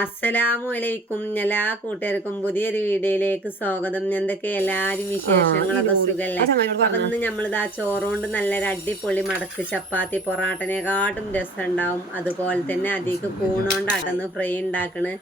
അസ്സലാമു അലൈക്കും എല്ലാ കൂട്ടുകാർക്കും പുതിയൊരു വീഡിയോയിലേക്ക് സ്വാഗതം. എന്തൊക്കെ എല്ലാരും വിശേഷങ്ങളൊക്കെ സുഖല്ലേ? അന്ന് നമ്മളിതാ ചോറുകൊണ്ട് നല്ലൊരു അടിപൊളി മടക്ക് ചപ്പാത്തി പൊറാട്ടനെക്കാട്ടും രസം ഉണ്ടാവും അതുപോലെ തന്നെ അതിക്ക് കൂണോണ്ടാട്ടന്ന് ഫ്രൈ ഉണ്ടാക്കണ്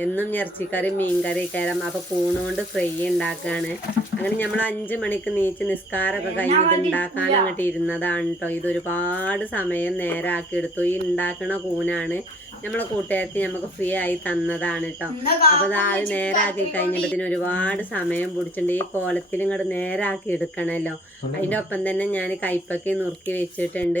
എന്നും ഇറച്ചിക്കറി മീൻകറി കയറാം അപ്പൊ കൂണുകൊണ്ട് ഫ്രൈ ഉണ്ടാക്കാണ് അങ്ങനെ നമ്മൾ അഞ്ചു മണിക്ക് നീച്ച് നിസ്കാരമൊക്കെ കഴിഞ്ഞ് ഉണ്ടാക്കാൻ അങ്ങോട്ട് ഇരുന്നതാണ് കേട്ടോ ഇത് ഒരുപാട് സമയം നേരാക്കി എടുത്തു. ഈ ഉണ്ടാക്കണ കൂനാണ്. നമ്മളെ കൂട്ടുകാർക്ക് നമുക്ക് ഫ്രീ ആയി തന്നതാണ് കേട്ടോ അപ്പൊ അത് നേരാക്കി കഴിഞ്ഞപ്പോ ഒരുപാട് സമയം പിടിച്ചിട്ടുണ്ട്. ഈ കോലത്തിൽ ഇങ്ങോട്ട് നേരാക്കി എടുക്കണല്ലോ. അതിന്റെ ഒപ്പം തന്നെ ഞാൻ കൈപ്പക്കി നുറുക്കി വെച്ചിട്ടുണ്ട്.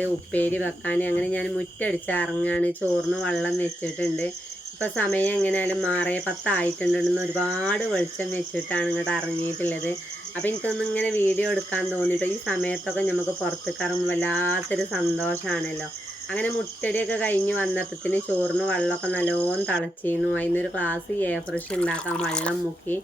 ഉപ്പേരി വെക്കാൻ. അങ്ങനെ ഞാൻ മുറ്റടിച്ച് ഇറങ്ങാണ് ചോറിന് വെള്ളം വെച്ചിട്ടുണ്ട്. ഇപ്പൊ സമയം എങ്ങനെയാലും മാറേ പത്തായിട്ടുണ്ടെന്ന് ഒരുപാട് വെളിച്ചം വെച്ചിട്ടാണ് ഇങ്ങോട്ട് ഇറങ്ങിയിട്ടുള്ളത് അപ്പൊ എനിക്കൊന്നും ഇങ്ങനെ വീഡിയോ എടുക്കാൻ തോന്നിട്ടോ ഈ സമയത്തൊക്കെ നമുക്ക് പുറത്തേക്ക് ഇറങ്ങുമ്പോൾ വല്ലാത്തൊരു സന്തോഷമാണല്ലോ അങ്ങനെ മുട്ടടിയൊക്കെ കഴിഞ്ഞ് വന്നപ്പത്തിന് ചോറിന് വെള്ളമൊക്കെ നല്ലോണം തിളച്ചിരുന്നു. അതിനൊരു ഗ്ലാസ് എയർ ഫ്രഷ് ഉണ്ടാക്കാൻ വെള്ളം മുക്കി.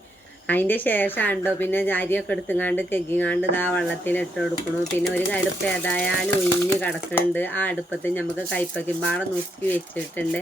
അതിന്റെ ശേഷം ഉണ്ടോ പിന്നെ ജാരിയൊക്കെ എടുത്തുങ്ങാണ്ട് കെക്കിങ്ങാണ്ട് ഇതാ വെള്ളത്തിൽ ഇട്ട് കൊടുക്കണു. പിന്നെ ഒരു കടുപ്പ് ഏതായാലും ഉഞ്ഞ് കിടക്കുന്നുണ്ട്. ആ അടുപ്പത്ത് നമുക്ക് കൈപ്പക്കിമ്പാടെ നുറുക്കി വെച്ചിട്ടുണ്ട്.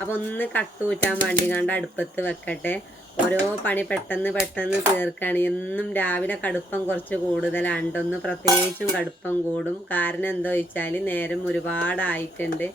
അപ്പോൾ ഒന്ന് കട്ടൂറ്റാൻ വേണ്ടി കണ്ട് അടുപ്പത്ത് വെക്കട്ടെ. ഓരോ പണി പെട്ടെന്ന് പെട്ടെന്ന് തീർക്കുകയാണ് എന്നും രാവിലെ കടുപ്പം കുറച്ച് കൂടുതലാണ്. ഒന്ന് പ്രത്യേകിച്ചും കടുപ്പം കൂടും. കാരണം എന്താ വെച്ചാൽ നേരം ഒരുപാടായിട്ടുണ്ട്.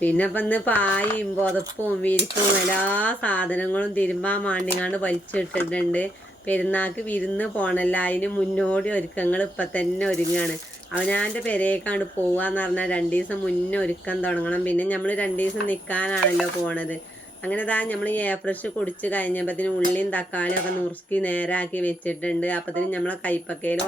പിന്നെ ഇപ്പം ഇന്ന് പായയും പുതപ്പും വിരിപ്പും എല്ലാ സാധനങ്ങളും തിരുമ്പാൻ മാണ്ടിങ്ങാണ്ട് വലിച്ചിട്ടിട്ടുണ്ട്. പെരുന്നാൾക്ക് വിരുന്ന് പോണല്ല. അതിന് മുന്നോടി ഒരുക്കങ്ങൾ ഇപ്പം തന്നെ ഒരുങ്ങാണ്. അവനാന്റെ പെരേക്കാണ്ട് എന്ന് പറഞ്ഞാൽ രണ്ട് ദിവസം മുന്നേ ഒരുക്കം തുടങ്ങണം. പിന്നെ നമ്മൾ രണ്ട് ദിവസം നിൽക്കാനാണല്ലോ പോണത്. അങ്ങനെ താ നമ്മൾ ഈ ഫ്രഷ് കുടിച്ച് കഴിഞ്ഞപ്പത്തിന് ഉള്ളിയും തക്കാളിയും ഒക്കെ നുറുക്കി നേരാക്കി വെച്ചിട്ടുണ്ട്. അപ്പത്തിന് നമ്മളെ കൈപ്പക്കയിൽ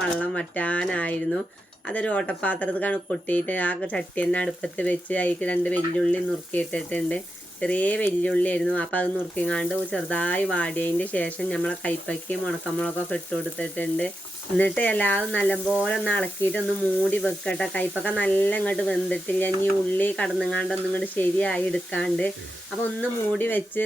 വെള്ളം വറ്റാനായിരുന്നു. അതൊരു ഓട്ടപ്പാത്രത്തിലാണ് കൊട്ടിയിട്ട് ആ ചട്ടി തന്നെ അടുപ്പത്ത് വെച്ച് അതിക്ക് രണ്ട് വെല്ലുള്ളി നുറുക്കിയിട്ടിട്ടുണ്ട്. ചെറിയ വെല്ലുള്ളി ആയിരുന്നു അപ്പോൾ അത് നുറുക്കിങ്ങാണ്ട് ചെറുതായി വാടിയതിന്റെ ശേഷം നമ്മളെ കൈപ്പക്കയും ഉണക്കമുളകൊക്കെ ഇട്ട് കൊടുത്തിട്ടുണ്ട്. എന്നിട്ട് എല്ലാവരും നല്ലപോലെ ഒന്ന് ഇളക്കിയിട്ട് ഒന്ന് മൂടി വെക്കട്ടെ. കൈപ്പൊക്കെ നല്ല ഇങ്ങോട്ട് വെന്തിട്ടില്ല. ഇനി ഉള്ളി കടന്നുങ്ങാണ്ട് ഒന്നും ഇങ്ങോട്ട് ശരിയായി എടുക്കാണ്ട്. അപ്പോൾ ഒന്ന് മൂടി വെച്ച്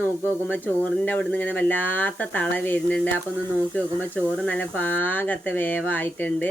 നോക്കി നോക്കുമ്പോൾ ചോറിന്റെ അവിടുന്ന് ഇങ്ങനെ വല്ലാത്ത തള വരുന്നുണ്ട്. അപ്പോൾ ഒന്ന് നോക്കി നോക്കുമ്പോൾ ചോറ് നല്ല പാകത്തെ വേവായിട്ടുണ്ട്.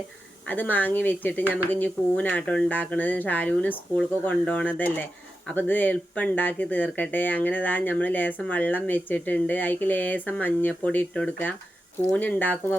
അത് മാങ്ങി വെച്ചിട്ട് നമുക്ക് ഇനി കൂനാട്ടം ഉണ്ടാക്കണത്. ഷാലൂന് സ്കൂൾക്ക് കൊണ്ടുപോകണതല്ലേ അപ്പോൾ ഇത് എളുപ്പം ഉണ്ടാക്കി തീർക്കട്ടെ. അങ്ങനെ ഇതാ നമ്മൾ ലേസം വെള്ളം വെച്ചിട്ടുണ്ട്. അതിക്ക് ലേശം മഞ്ഞപ്പൊടി ഇട്ട് കൊടുക്കുക കൂൺ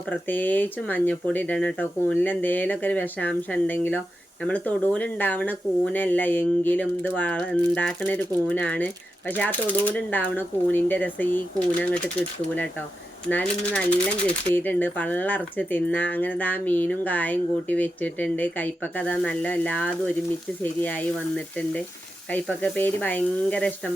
പ്രത്യേകിച്ച് മഞ്ഞൾപ്പൊടി ഇടണം കേട്ടോ. കൂനിൽ എന്തെങ്കിലുമൊക്കെ ഒരു വിഷാംശം ഉണ്ടെങ്കിലോ നമ്മൾ തൊടുവിലുണ്ടാവുന്ന കൂനല്ല എങ്കിലും ഇത് വള ഉണ്ടാക്കുന്ന ഒരു കൂനാണ്. പക്ഷെ ആ തൊടുവിലുണ്ടാവുന്ന കൂനിന്റെ രസം ഈ കൂന അങ്ങോട്ട് കിട്ടൂല കേട്ടോ. എന്നാലും ഇന്ന് നല്ല കിട്ടിയിട്ടുണ്ട്. പള്ളറച്ച് തിന്ന അങ്ങനെ ആ മീനും കായും കൂട്ടി വെച്ചിട്ടുണ്ട്. കൈപ്പൊക്കെ അതാ നല്ല എല്ലാതും ഒരുമിച്ച് ശരിയായി വന്നിട്ടുണ്ട്. കൈപ്പക്ക പേര് ഭയങ്കര ഇഷ്ടം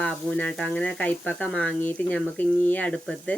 ബാബുവിനാട്ടോ. അങ്ങനെ കൈപ്പക്ക വാങ്ങിയിട്ട് നമുക്ക് ഇനി അടുപ്പത്ത്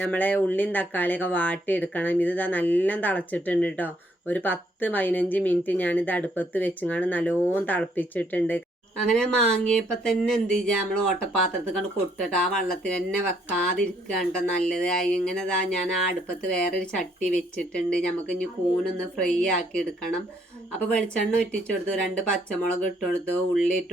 നമ്മളെ ഉള്ളിയും തക്കാളിയൊക്കെ വാട്ടിയെടുക്കണം. ഇത് നല്ല തിളച്ചിട്ടുണ്ട് കേട്ടോ ഒരു പത്ത് പതിനഞ്ച് മിനിറ്റ് ഞാനിത് അടുപ്പത്ത് വെച്ചുകൊണ്ട് നല്ലോണം തിളപ്പിച്ചിട്ടുണ്ട്. അങ്ങനെ മാങ്ങിയപ്പോൾ തന്നെ എന്ത് ചെയ്യുക നമ്മൾ ഓട്ടപ്പാത്രത്തിൽ കൊണ്ട് കൊട്ടിട്ട് ആ വെള്ളത്തിൽ തന്നെ വെക്കാതിരിക്കുകയാണ് നല്ലത്. ഇങ്ങനെ ഇതാ ഞാൻ ആ അടുപ്പത്ത് വേറൊരു ചട്ടി വെച്ചിട്ടുണ്ട്. നമുക്ക് ഇനി കൂനൊന്ന് ഫ്രൈ ആക്കി എടുക്കണം. അപ്പോൾ വെളിച്ചെണ്ണ ഒറ്റിച്ചു കൊടുത്തു രണ്ട് പച്ചമുളക് ഇട്ട് കൊടുത്തു. ഉള്ളി ഇട്ട്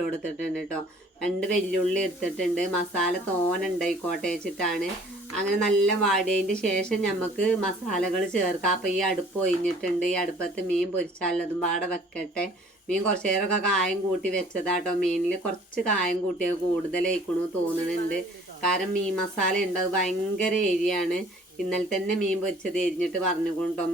കൊടുത്തിട്ടുണ്ട് കേട്ടോ രണ്ട് വെല്ലുള്ളി എടുത്തിട്ടുണ്ട്. മസാല തോന ഉണ്ടായിക്കോട്ടെ വെച്ചിട്ടാണ്. അങ്ങനെ നല്ല വാടിയതിന്റെ ശേഷം നമുക്ക് മസാലകൾ ചേർക്കാം. അപ്പോൾ ഈ അടുപ്പ് ഒഴിഞ്ഞിട്ടുണ്ട്. ഈ അടുപ്പത്ത് മീൻ പൊരിച്ചാലതും പാടെ വെക്കട്ടെ. മീൻ കുറച്ച് നേരമൊക്കെ കായം കൂട്ടി വെച്ചതാട്ടോ. മീനിൽ കുറച്ച് കായം കൂട്ടിയത് കൂടുതലായിക്കണു തോന്നുന്നുണ്ട് കാരണം മീൻ മസാല ഉണ്ട് അത് ഭയങ്കര എരിയാണ് ഇന്നലെ തന്നെ മീൻ പൊരിച്ചത് എരിഞ്ഞിട്ട് പറഞ്ഞു കൊണ്ടോ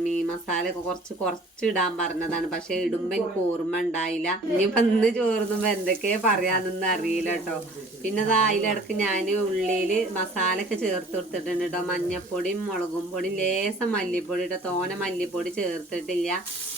മീൻ മസാല ഒക്കെ കുറച്ച് കുറച്ച് ഇടാൻ പറഞ്ഞതാണ്. പക്ഷെ ഇടുമ്പോ എനിക്ക് ഓർമ്മ ഉണ്ടായില്ല. ഇനിയിപ്പോ ഇന്ന് ചോറുന്നുമ്പോ എന്തൊക്കെയാ പറയാന്നൊന്നും അറിയില്ല കേട്ടോ. പിന്നെ അത് അതിലിടക്ക് ഞാൻ ഉള്ളിയിൽ മസാല ഒക്കെ ചേർത്ത് കൊടുത്തിട്ടുണ്ട് കേട്ടോ. മഞ്ഞപ്പൊടിയും മുളകും പൊടിയും ലേസം മല്ലിപ്പൊടി കേട്ടോ തോന മല്ലിപ്പൊടി ചേർത്തിട്ടില്ല.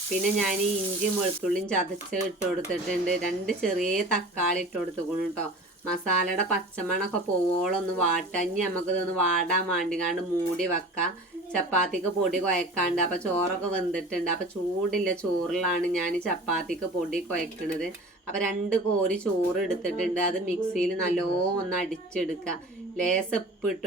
പിന്നെ ഞാൻ ഇഞ്ചിയും വെളുത്തുള്ളിയും ചതച്ച് ഇട്ട് കൊടുത്തിട്ടുണ്ട്. രണ്ട് ചെറിയ തക്കാളി ഇട്ട് കൊടുത്തുക്കണം കേട്ടോ. മസാലയുടെ പച്ചമണൊക്കെ പോവോളം ഒന്ന് വാട്ടഞ്ഞ് നമുക്കിതൊന്ന് വാടാൻ വേണ്ടിക്കാണ്ട് മൂടി വെക്കാം. ചപ്പാത്തിക്ക് പൊടി കുഴക്കാണ്ട് അപ്പം ചോറൊക്കെ വെന്തിട്ടുണ്ട്. അപ്പം ചൂടില്ല ചോറിലാണ് ഞാൻ ചപ്പാത്തിക്ക് പൊടി കുഴക്കണത് അപ്പം രണ്ട് കോരി ചോറ് എടുത്തിട്ടുണ്ട്. അത് മിക്സിയിൽ നല്ലോ ഒന്ന് അടിച്ചെടുക്കുക. ലേസം ഉപ്പ് ഇട്ട്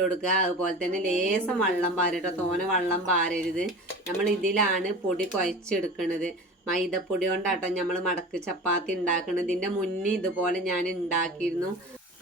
കൊടുക്കുക. അതുപോലെ തന്നെ ലേസം വെള്ളം പാരട്ടോ. തോനെ വെള്ളം പാരരുത്. നമ്മൾ ഇതിലാണ് പൊടി കുഴച്ചെടുക്കണത് മൈദപ്പൊടി കൊണ്ടാട്ടോ നമ്മൾ മടക്ക് ചപ്പാത്തി ഉണ്ടാക്കുന്നത് ഇതിന്റെ മുന്നേ ഇതുപോലെ ഞാൻ ഉണ്ടാക്കിയിരുന്നു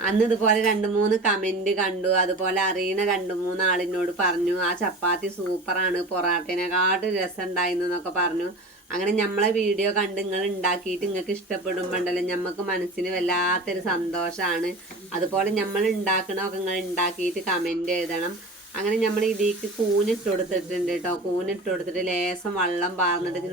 അന്ന് ഇതുപോലെ രണ്ട് മൂന്ന് കമന്റ് കണ്ടു. അതുപോലെ അറിയുന്ന രണ്ട് മൂന്ന് ആളിനോട് പറഞ്ഞു ആ ചപ്പാത്തി സൂപ്പറാണ് പൊറാട്ടേനെക്കാട്ടും രസം ഉണ്ടായിരുന്നു എന്നൊക്കെ പറഞ്ഞു. അങ്ങനെ നമ്മളെ വീഡിയോ കണ്ട് നിങ്ങൾ ഉണ്ടാക്കിയിട്ട് നിങ്ങൾക്ക് ഇഷ്ടപ്പെടുമ്പോണ്ടല്ലോ നമുക്ക് മനസ്സിന് വല്ലാത്തൊരു സന്തോഷമാണ് അതുപോലെ നമ്മൾ ഉണ്ടാക്കണമൊക്കെ നിങ്ങൾ ഉണ്ടാക്കിയിട്ട് കമന്റ് എഴുതണം. അങ്ങനെ നമ്മൾ ഇതിലേക്ക് കൂനിട്ട് കൊടുത്തിട്ടുണ്ട് കേട്ടോ കൂനിട്ട് കൊടുത്തിട്ട് ലേശം വെള്ളം പാർന്നിട്ട്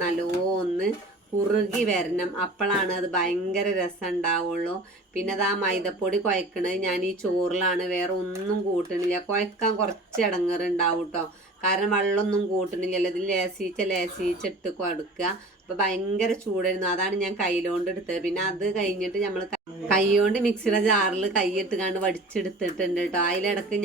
നല്ലോന്ന് കുറുകി വരണം. അപ്പോഴാണ് അത് ഭയങ്കര രസം ഉണ്ടാവുള്ളൂ പിന്നെ അത് ആ മൈദപ്പൊടി കുഴക്കണത് ഞാൻ ഈ ചോറിലാണ്. വേറെ ഒന്നും കൂട്ടണില്ല. കുഴക്കാൻ കുറച്ച് ഇടങ്ങറുണ്ടാവും കേട്ടോ കാരണം വെള്ളമൊന്നും കൂട്ടണില്ലല്ലോ ഇത് ലേസീച്ച ലേസീച്ച ഇട്ട് കൊടുക്കുക. അപ്പൊ ഭയങ്കര ചൂടായിരുന്നു. അതാണ് ഞാൻ കയ്യിലോണ്ട് എടുത്തത്. പിന്നെ അത് കഴിഞ്ഞിട്ട് നമ്മൾ കൈകൊണ്ട് മിക്സിയുടെ ജാറിൽ കൈയിട്ട് കണ്ട് വടിച്ചെടുത്തിട്ടുണ്ട് കേട്ടോ അതിലിടക്ക്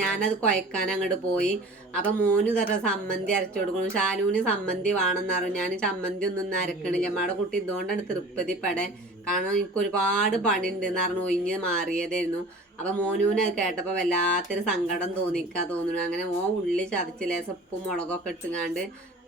ഞാനത് കുഴക്കാൻ അങ്ങോട്ട് പോയി. അപ്പൊ മോനു തര സമ്മന്തി അരച്ചു കൊടുക്കണം ഷാനൂന് സമ്മന്തി വേണമെന്ന് പറഞ്ഞു. ഞാൻ ചമ്മന്തി ഒന്നും അരക്കണില്ല. നമ്മുടെ കുട്ടി ഇതുകൊണ്ടാണ് തൃപ്പതിപ്പെടെ കാരണം എനിക്ക് ഒരുപാട് പണിയുണ്ട് എന്ന് പറഞ്ഞു ഒഴിഞ്ഞ് മാറിയതായിരുന്നു. അപ്പൊ മോനൂന് അത് കേട്ടപ്പോ വല്ലാത്തൊരു സങ്കടം തോന്നിക്കാ തോന്നുന്നു അങ്ങനെ ഓ ഉള്ളി ചതച്ച് ലേസം ഉപ്പും മുളകൊക്കെ ഇട്ടുങ്ങാണ്ട്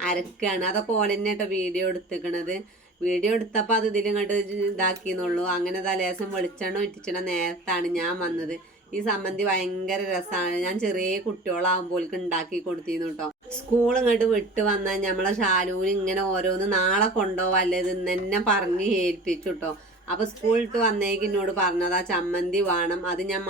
അരക്കാണ്. അതൊക്കെ ഓല തന്നെ കേട്ടോ വീഡിയോ എടുത്തിക്കണത്. വീഡിയോ എടുത്തപ്പോൾ അത് ഇതിലിങ്ങോട്ട് ഇതാക്കിയെന്നുള്ളൂ. അങ്ങനെ തലേസം വെളിച്ചെണ്ണ ഒറ്റിച്ചിട നേരത്താണ് ഞാൻ വന്നത്. ഈ സമ്മന്തി ഭയങ്കര രസമാണ് ഞാൻ ചെറിയ കുട്ടികളാകുമ്പോൾ ഉണ്ടാക്കി കൊടുത്തിരുന്നു കേട്ടോ സ്കൂൾ ഇങ്ങോട്ട് വിട്ട് വന്നാൽ നമ്മളെ ശാലൂന് ഇങ്ങനെ ഓരോന്ന് നാളെ കൊണ്ടുപോവല്ലേ ഇത് തന്നെ പറഞ്ഞ് ഏൽപ്പിച്ചു കേട്ടോ അപ്പൊ സ്കൂളിട്ട് വന്നേക്ക് എന്നോട് പറഞ്ഞതാ ചമ്മന്തി വേണം. അത് ഞാൻ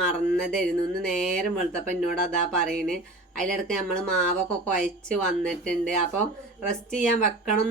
മറന്നതായിരുന്നു ഒന്ന് നേരം വെളുത്തപ്പോ എന്നോട് അതാ പറയണേ. അതിലിടക്ക് നമ്മൾ മാവൊക്കെ കുഴച്ച് വന്നിട്ടുണ്ട്. അപ്പോൾ റെസ്റ്റ് ചെയ്യാൻ വെക്കണം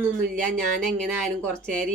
ഞാൻ എങ്ങനെ ആയാലും കുറച്ചു നേരം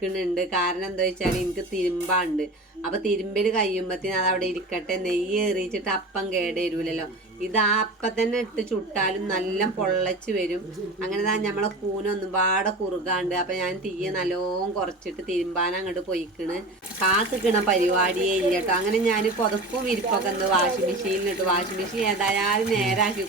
ഇരിക്കുന്നുണ്ട് കാരണം എന്താ വെച്ചാൽ എനിക്ക് തിരുമ്പാണ്ട്. അപ്പൊ തിരുമ്പൽ കഴിയുമ്പത്തിന് അത് അവിടെ ഇരിക്കട്ടെ നെയ്യ് എറിയിച്ചിട്ട് അപ്പം കേടരുമല്ലോ ഇത് ആ അപ്പം തന്നെ ഇട്ട് ചുട്ടാലും നല്ല പൊള്ളച്ച് വരും. അങ്ങനെ താ നമ്മളെ കൂനൊന്നും പാടെ കുറുകാണ്ട്. അപ്പൊ ഞാൻ തീയ നല്ലോം കുറച്ചിട്ട് തിരുമ്പാൻ അങ്ങോട്ട് പൊയ്ക്കണ്. കാത്തിക്കണ പരിപാടിയേ ഇല്ല കേട്ടോ അങ്ങനെ ഞാൻ പുതപ്പും വിരിപ്പൊക്കെ ഒന്ന് വാഷിംഗ് മെഷീനിലിട്ട് വാഷിംഗ് മെഷീൻ ഏതായാലും നേരാക്കി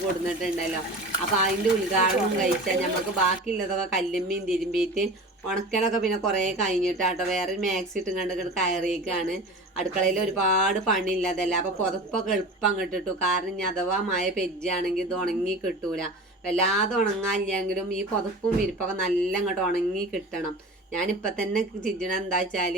കൊടുത്തിട്ടുണ്ടല്ലോ അപ്പൊ അതിന്റെ ഉദ്ഘാടനം കഴിച്ചാൽ നമുക്ക് ബാക്കിയുള്ളതൊക്കെ കല്ലുമ്മയും തിരുമ്പിയിട്ട് ഉണക്കലൊക്കെ പിന്നെ കുറേ കഴിഞ്ഞിട്ടാട്ടോ. വേറെ മാക്സി ഇട്ടും കണ്ട് കയറിയേക്കാണ്. അടുക്കളയിൽ ഒരുപാട് പണിയില്ലാതല്ല അപ്പൊ പുതപ്പൊക്കെ എളുപ്പം അങ്ങോട്ട് ഇട്ടു കാരണം ഇനി അഥവാ മഴ പെജ്ജാണെങ്കിൽ ഇത് ഉണങ്ങി കിട്ടൂല. വല്ലാതെ ഉണങ്ങാനില്ലെങ്കിലും ഈ പുതപ്പും വിരിപ്പൊക്കെ നല്ല അങ്ങോട്ട് ഉണങ്ങി കിട്ടണം. ഞാനിപ്പൊ തന്നെ ചിജണ എന്താ വെച്ചാൽ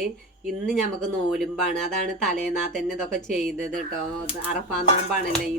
ഇന്ന് നമുക്ക് നോലുമ്പാണ്. അതാണ് തലേന്നാ തന്നെ ഇതൊക്കെ ചെയ്തത് കേട്ടോ അറഫാ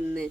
ഇന്ന്.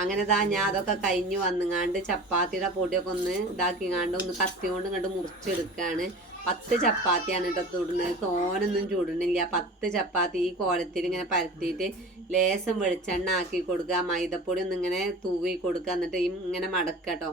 അങ്ങനെ ഇതാ ഞാൻ അതൊക്കെ കഴിഞ്ഞ് വന്നുങ്ങാണ്ട് ചപ്പാത്തിയുടെ പൊടിയൊക്കെ ഒന്ന് ഇതാക്കിങ്ങാണ്ട് ഒന്ന് കത്തി കൊണ്ട് ഇങ്ങോട്ട് മുറിച്ചെടുക്കുകയാണ് പത്ത് ചപ്പാത്തിയാണ് കേട്ടോ ചൂടുന്നത് തോനൊന്നും ചൂടുന്നില്ല. പത്ത് ചപ്പാത്തി ഈ കോലത്തിൽ ഇങ്ങനെ പരത്തിയിട്ട് ലേസം വെളിച്ചെണ്ണ ആക്കി കൊടുക്കുക. മൈദപ്പൊടി ഒന്ന് ഇങ്ങനെ തൂവി കൊടുക്കുക. എന്നിട്ട് ഈ ഇങ്ങനെ മടക്കുക കേട്ടോ.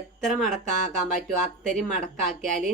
എത്ര മടക്കാക്കാൻ പറ്റുമോ? അത്തരി മടക്കാക്കിയാൽ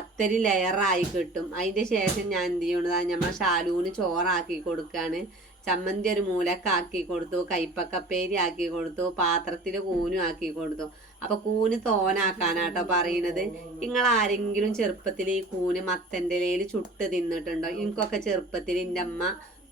അത്തരി ലെയറായി കിട്ടും. അതിന്റെ ശേഷം ഞാൻ എന്ത് ചെയ്യണതാണ് നമ്മൾ ഷാലൂന് ചോറാക്കി കൊടുക്കുകയാണ്. ചമ്മന്തി ഒരു മൂലക്കാക്കി കൊടുത്തു കൈപ്പക്കപ്പേരി ആക്കി കൊടുത്തു പാത്രത്തിൽ കൂനും ആക്കി കൊടുത്തു. അപ്പൊ കൂന് തോനാക്കാനാട്ടോ പറയണത് നിങ്ങൾ ആരെങ്കിലും ചെറുപ്പത്തിൽ ഈ കൂന് മത്തന്റെ ഇലയിൽ ചുട്ട് തിന്നിട്ടുണ്ടോ? എനിക്കൊക്കെ ചെറുപ്പത്തിൽ എന്റെ അമ്മ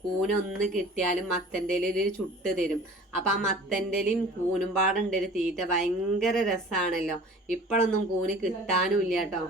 കൂനൊന്ന് കിട്ടിയാലും മത്തന്റെ ഇലയിൽ ചുട്ട് തരും. അപ്പൊ ആ മത്തന്റെ ഇലയും കൂനും പാടുണ്ടൊരു തീറ്റ ഭയങ്കര രസമാണല്ലോ ഇപ്പോഴൊന്നും കൂന് കിട്ടാനും ഇല്ല കേട്ടോ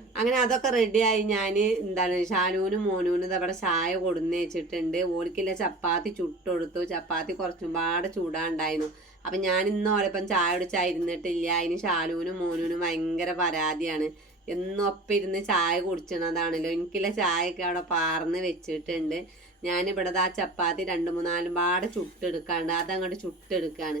അങ്ങനെ അതൊക്കെ റെഡിയായി ഞാൻ എന്താണ് ഷാനൂനും മോനൂനും അവിടെ ചായ കൊടുന്ന് വെച്ചിട്ടുണ്ട്. ഓടിക്കില്ല ചപ്പാത്തി ചുട്ടെടുത്തു. ചപ്പാത്തി കുറച്ചും പാടെ ചൂടാണ്ടായിരുന്നു. അപ്പം ഞാൻ ഇന്ന് ഓരപ്പം ചായ കുടിച്ചായിരുന്നിട്ടില്ല അതിന് ഷാനൂനും മോനൂനും ഭയങ്കര പരാതിയാണ്. എന്നും ഒപ്പം ഇരുന്ന് ചായ കുടിച്ചണതാണല്ലോ. എനിക്കില്ല ചായയൊക്കെ അവിടെ പാർന്ന് വെച്ചിട്ടുണ്ട്. ഞാനിവിടെ ആ ചപ്പാത്തി രണ്ട് മൂന്നാലും പാടെ ചുട്ടെടുക്കാണ്ട് അതങ്ങോട്ട് ചുട്ടെടുക്കാണ്.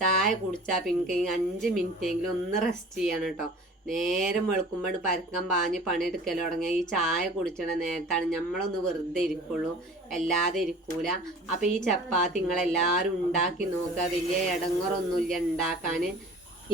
ചായ കുടിച്ചാൽ പിന്നെ അഞ്ച് മിനിറ്റ് എങ്കിലും ഒന്ന് റെസ്റ്റ് ചെയ്യണം കേട്ടോ നേരം വെളുക്കുമ്പോൾ പരക്കം പാഞ്ഞ് പണിയെടുക്കൽ തുടങ്ങിയ ഈ ചായ കുടിച്ചണ നേരത്താണ് നമ്മളൊന്ന് വെറുതെ ഇരിക്കുള്ളൂ. അല്ലാതെ ഇരിക്കൂല. അപ്പൊ ഈ ചപ്പാത്തി നിങ്ങളെല്ലാവരും ഉണ്ടാക്കി നോക്കുക. വലിയ ഇടങ്ങറൊന്നുമില്ല ഉണ്ടാക്കാൻ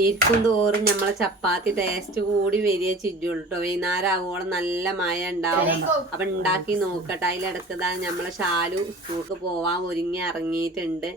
ഇരിക്കും തോറും നമ്മളെ ചപ്പാത്തി ടേസ്റ്റ് കൂടി വരിക ചിജുള്ളൂ കേട്ടോ വൈകുന്നേരം ആവോളം നല്ല മഴ ഉണ്ടാവും. അപ്പൊ ഉണ്ടാക്കി നോക്കട്ടെ. അതിലിടക്കതാ നമ്മളെ ഷാലു സ്കൂൾക്ക് പോവാൻ ഒരുങ്ങി ഇറങ്ങിയിട്ടുണ്ട്.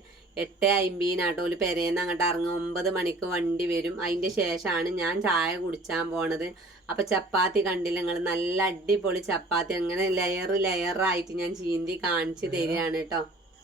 എട്ട് അമ്പതിനാട്ടോ ഒരു പെരേന്ന് അങ്ങോട്ട് ഇറങ്ങും. ഒമ്പത് മണിക്ക് വണ്ടി വരും. അതിന്റെ ശേഷമാണ് ഞാൻ ചായ കുടിച്ചാൻ പോണത്. അപ്പം ചപ്പാത്തി കണ്ടില്ല നിങ്ങൾ നല്ല അടിപൊളി ചപ്പാത്തി. അങ്ങനെ ലെയർ ലെയറായിട്ട് ഞാൻ ചീന്തി കാണിച്ചു തരികയാണ് കേട്ടോ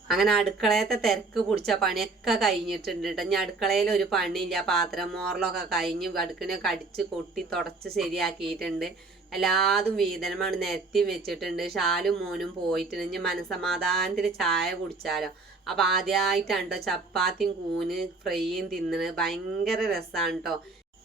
അങ്ങനെ അടുക്കളയത്തെ തിരക്ക് പിടിച്ച പണിയൊക്കെ കഴിഞ്ഞിട്ടുണ്ട് കേട്ടോ ഞാൻ അടുക്കളയിൽ ഒരു പണിയില്ല. പാത്രം മോറലൊക്കെ കഴിഞ്ഞു അടുക്കിനൊക്കെ അടിച്ച് കൊട്ടി തുടച്ച് ശരിയാക്കിയിട്ടുണ്ട്. എല്ലാതും വീതനമാണ്. നിരത്തി വെച്ചിട്ടുണ്ട്. ഷാലും മോനും പോയിട്ടുണ്ട്. ഇനി മനസമാധാനത്തിൽ ചായ കുടിച്ചാലോ? അപ്പൊ ആദ്യമായിട്ടാണ് ചപ്പാത്തിയും കൂന് ഫ്രൈയും തിന്നണ് ഭയങ്കര രസമാണ് കേട്ടോ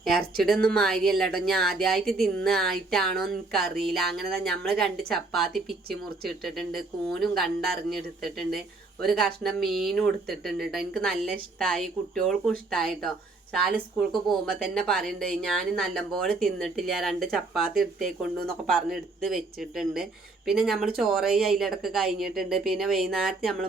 ഇറച്ചിയുടെ ഒന്നും മാതിരിയല്ല കേട്ടോ ഞാൻ ആദ്യമായിട്ട് തിന്നായിട്ടാണോ എനിക്കറിയില്ല. അങ്ങനെ നമ്മൾ രണ്ട് ചപ്പാത്തി പിച്ചി മുറിച്ചിട്ടിട്ടുണ്ട് കൂനും കണ്ടറിഞ്ഞെടുത്തിട്ടുണ്ട്. ഒരു കഷ്ണം മീനും എടുത്തിട്ടുണ്ട് കേട്ടോ എനിക്ക് നല്ല ഇഷ്ടമായി കുട്ടികൾക്കും ഇഷ്ടമായി കേട്ടോ ഷാൽ സ്കൂൾക്ക് പോകുമ്പോൾ തന്നെ പറയുന്നുണ്ട് ഞാൻ നല്ലപോലെ തിന്നിട്ടില്ല രണ്ട് ചപ്പാത്തി എടുത്തേക്കൊണ്ടു എന്നൊക്കെ പറഞ്ഞ് എടുത്ത് വെച്ചിട്ടുണ്ട്. പിന്നെ നമ്മൾ ചോറയും അതിലിടക്ക് കഴിഞ്ഞിട്ടുണ്ട്. പിന്നെ വൈകുന്നേരത്ത് നമ്മൾ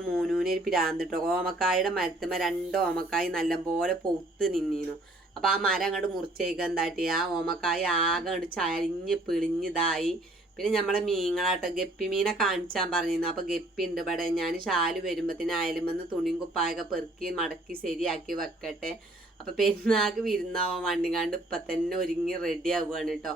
മോനൂനെ ഒരു പിരാന്തിട്ടോ ഓമക്കായുടെ മരത്തുമ്മ രണ്ട് ഓമക്കായ നല്ലപോലെ പൊത്ത് നിന്നിരുന്നു അപ്പോൾ ആ മരം അങ്ങോട്ട് മുറിച്ചേക്ക് എന്താട്ടി. ആ ഓമക്കായ ആകെ അങ്ങോട്ട് ചരിഞ്ഞ് പിളിഞ്ഞിതായി പിന്നെ നമ്മളെ മീനുകളാട്ടോ ഗപ്പി മീനെ കാണിച്ചാൻ പറഞ്ഞിരുന്നു. അപ്പോൾ ഗപ്പി ഉണ്ട് ഇവിടെ. ഞാൻ ഷാൽ വരുമ്പോഴത്തേന് അയലും വന്ന് തുണിയും കുപ്പായൊക്കെ പെറുക്കി മടക്കി ശരിയാക്കി വെക്കട്ടെ. അപ്പോൾ പെരുന്നാൾക്ക് വിരുന്നാവാൻ വണ്ടിങ്ങാണ്ട് ഇപ്പം തന്നെ ഒരുങ്ങി റെഡി ആവുകയാണ് കേട്ടോ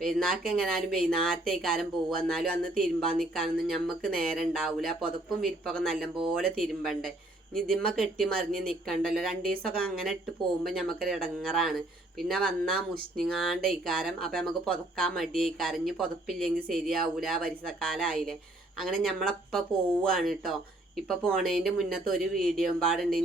പെരുന്നാൾക്ക് എങ്ങനാലും വൈകുന്നേരത്തേക്കാരം പോകുക എന്നാലും അന്ന് തിരുമ്പാൻ നിൽക്കാനൊന്നും ഞമ്മക്ക് നേരം ഉണ്ടാവില്ല പുതപ്പും വിരിപ്പൊക്കെ നല്ലപോലെ തിരുമ്പണ്ടേ. ഇനി ഇതിമ്മ കെട്ടി മറിഞ്ഞ് നിൽക്കണ്ടല്ലോ രണ്ട് ദിവസമൊക്കെ അങ്ങനെ ഇട്ട് പോകുമ്പോൾ ഞമ്മക്ക് ഇടങ്ങറാണ് പിന്നെ വന്നാൽ മുഷ്ണിങ്ങാണ്ട് ഇക്കാരം അപ്പം നമുക്ക് പുതക്കാൻ മടിയായിക്കാരം ഇനി പുതപ്പില്ലെങ്കിൽ ശരിയാവൂല. പരിസക്കാലായില്ലേ അങ്ങനെ ഞമ്മളപ്പം പോവുകയാണ് കേട്ടോ ഇപ്പൊ പോണേന്റെ മുന്നത്തെ ഒരു വീഡിയോ പാടുണ്ട്.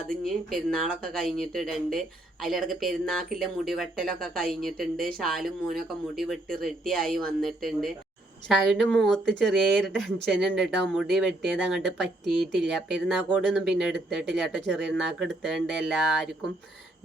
അത് ഇനി പെരുന്നാളൊക്കെ കഴിഞ്ഞിട്ട് ഇടണ്ട്. അതിലിടക്ക് പെരുന്നാക്കില്ല മുടി വെട്ടലൊക്കെ കഴിഞ്ഞിട്ടുണ്ട്. ഷാലും മൂനൊക്കെ മുടി വെട്ടി റെഡിയായി വന്നിട്ടുണ്ട്. ഷാലുവിന്റെ മുഖത്ത് ചെറിയൊരു ടെൻഷൻ ഉണ്ട് കേട്ടോ മുടി വെട്ടിയത് അങ്ങോട്ട് പറ്റിയിട്ടില്ല. പെരുന്നാക്കോടൊന്നും പിന്നെ എടുത്തിട്ടില്ല കേട്ടോ. ചെറിയനാക്ക് എടുത്തിട്ടുണ്ട് എല്ലാവർക്കും.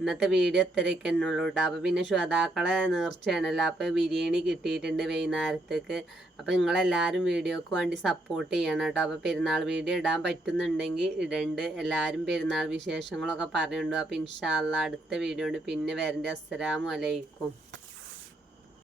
ഇന്നത്തെ വീഡിയോ ഇത്രയൊക്കെ എന്നുള്ളൂ കേട്ടോ. അപ്പോൾ പിന്നെ ശ്രോതാക്കളെ നേർച്ചയാണല്ലോ. അപ്പോൾ ബിരിയാണി കിട്ടിയിട്ടുണ്ട് വൈകുന്നേരത്തേക്ക്. അപ്പോൾ നിങ്ങളെല്ലാവരും വീഡിയോക്ക് വേണ്ടി സപ്പോർട്ട് ചെയ്യണം കേട്ടോ. അപ്പോൾ പെരുന്നാൾ വീഡിയോ ഇടാൻ പറ്റുന്നുണ്ടെങ്കിൽ ഇടണ്ട്. എല്ലാവരും പെരുന്നാൾ വിശേഷങ്ങളൊക്കെ പറയുന്നുണ്ടോ അപ്പോൾ ഇൻഷാല്ല അടുത്ത വീഡിയോ ഉണ്ട് പിന്നെ വരണ്ട. അസ്സലാമു അലൈക്കും.